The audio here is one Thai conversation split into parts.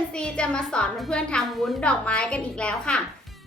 นะคะวุ้นแฟนซีจะมาสอนเพื่อนๆทำวุ้นดอกไม้กันอีกแล้วค่ะ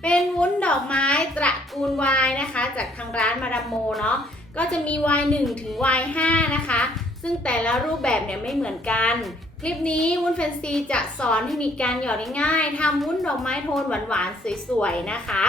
เป็นวุ้นดอกไม้ตระกูลวายนะคะ จากทางร้านมาดามโมเนาะ ก็จะมีวาย1ถึงวาย5นะคะ ซึ่งแต่ละรูปแบบเนี่ยไม่เหมือนกัน คลิปนี้วุ้นแฟนซีจะสอนเทคนิคการหยอดง่ายๆทำวุ้นดอกไม้โทนหวานๆสวยๆนะคะ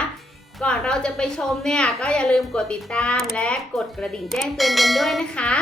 ก่อนเราจะไปชมเนี่ยก็อย่าลืมกดติดตามและกดกระดิ่งแจ้งเตือนกันด้วยนะคะ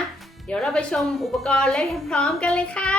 เดี๋ยวเราไปชมอุปกรณ์และพร้อมกันเลยค่ะ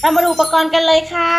เรามาดูอุปกรณ์กันเลยค่ะ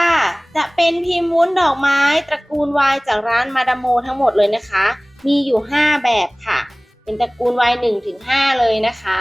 จะเป็นพิมพ์วุ้นดอกไม้ตระกูลวายจากร้านมาดามโมทั้งหมดเลยนะคะ มีอยู่ 5 แบบค่ะ เป็นตระกูลวาย1ถึง5เลยนะคะ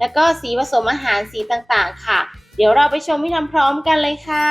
แล้วก็สีผสมอาหารสีต่างๆ ค่ะ เดี๋ยวเราไปชมที่ทำพร้อมกันเลยค่ะ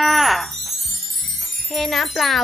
เทน้ำเปล่า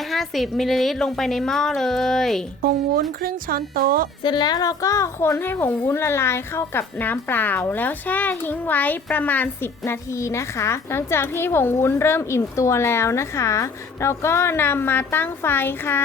250มิลลิลิตรลงไปในหม้อเลยผงวุ้นครึ่งช้อนโต๊ะ เสร็จแล้วเราก็คนให้ผงวุ้นละลายเข้ากับน้ำเปล่า แล้วแช่ทิ้งไว้ประมาณ 10 นาทีนะคะ หลังจากที่ผงวุ้นเริ่มอิ่มตัวแล้วนะคะ เราก็นำมาตั้งไฟค่ะ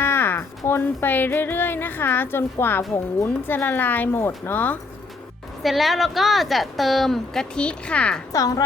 คนไปเรื่อยๆนะคะ จนกว่าผงวุ้นจะละลายหมดเนาะ เสร็จแล้วเราก็จะเติมกะทิค่ะ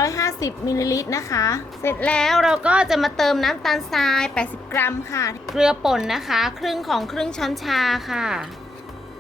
250มิลลิลิตรนะคะ เสร็จแล้วเราก็จะมาเติมน้ำตาลทราย 80 กรัมค่ะ เกลือป่นนะคะ ครึ่งของครึ่งช้อนชาค่ะ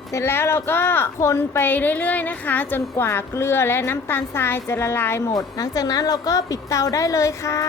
เสร็จแล้วเราก็คนไปเรื่อยๆนะคะ จนกว่าเกลือและน้ำตาลทรายจะละลายหมด หลังจากนั้นเราก็ปิดเตาได้เลยค่ะ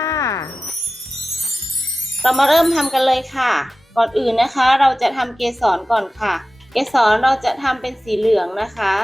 เรามาเริ่มทำกันเลยค่ะ ก่อนอื่นนะคะ เราจะทำเกสรก่อนค่ะ เกสรเราจะทำเป็นสีเหลืองนะคะ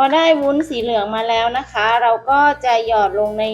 อได้วุ้นสีเหลืองมาแล้วนะคะ เราก็จะหยอดลงใน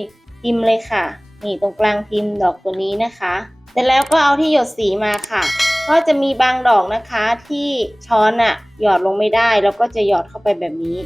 พิมพ์เลยค่ะ นี่ตรงกลางพิมพ์ดอกตัวนี้นะคะเสร็จแล้วก็เอาที่หยดสีมาค่ะ ก็จะมีบางดอกนะคะที่ช้อนอะหยอดลงไม่ได้แล้วก็จะหยอดเข้าไปแบบนี้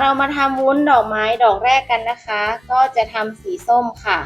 เรามาทำวุ้นดอกไม้ดอกแรกกันนะคะ ก็จะทำสีส้มค่ะ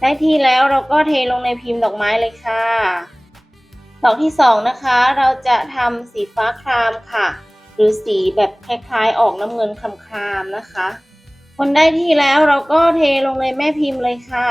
ได้ที่แล้วเราก็เทลงในพิมพ์ดอกไม้เลยค่ะ ดอกที่สองนะคะ เราจะทำสีฟ้าครามค่ะ หรือสีแบบคล้ายๆออกน้ำเงินครามๆนะคะ คนได้ที่แล้วเราก็เทลงในแม่พิมพ์เลยค่ะ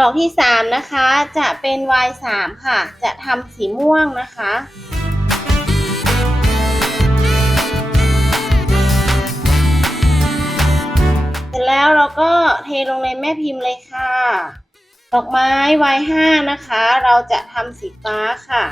ดอกที่ 3 นะคะจะเป็น Y3 ค่ะ จะทำสีม่วงนะคะ เสร็จแล้วเราก็เทลงในแม่พิมพ์เลยค่ะ ดอกไม้ Y5 นะคะ เราจะทำสีฟ้าค่ะ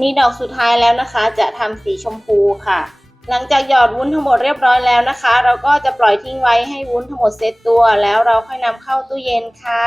นนี้ดอกสุดท้ายแล้วนะคะ จะทำสีชมพูค่ะ หลังจากหยอดวุ้นทั้งหมดเรียบร้อยแล้วนะคะ เราก็จะปล่อยทิ้งไว้ให้วุ้นทั้งหมดเซตตัว แล้วเราค่อยนำเข้าตู้เย็นค่ะ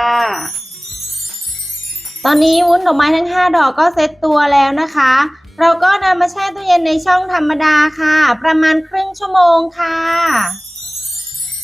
ตอนนี้วุ้นดอกไม้ทั้ง 5 ดอกก็เซตตัวแล้วนะคะ เราก็นำมาแช่ตู้เย็นในช่องธรรมดาค่ะ ประมาณครึ่งชั่วโมงค่ะ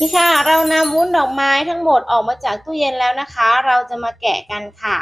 นี่ค่ะ เรานำวุ้นดอกไม้ทั้งหมดออกมาจากตู้เย็นแล้วนะคะ เราจะมาแกะกันค่ะ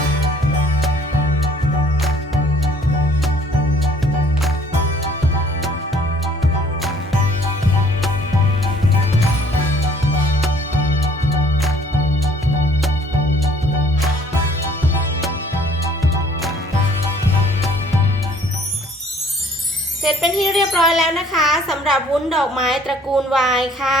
เสร็จเป็นที่เรียบร้อยแล้วนะคะสำหรับวุ้นดอกไม้ตระกูลวายค่ะ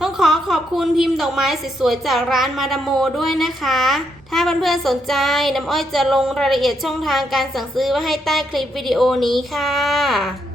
ต้องขอขอบคุณพิมพ์ดอกไม้สวยๆจากร้านมาดามโมด้วยนะคะ ถ้าเพื่อนๆสนใจน้ำอ้อยจะลงรายละเอียดช่องทางการสั่งซื้อไว้ให้ใต้คลิปวิดีโอนี้ค่ะ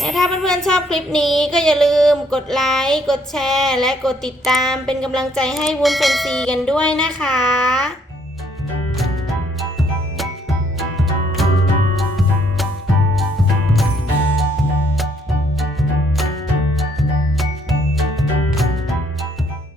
และถ้าเพื่อนๆชอบคลิปนี้ก็อย่าลืมกดไลค์ กดแชร์ และกดติดตามเป็นกำลังใจให้วุ้นเป็นซีกันด้วยนะคะ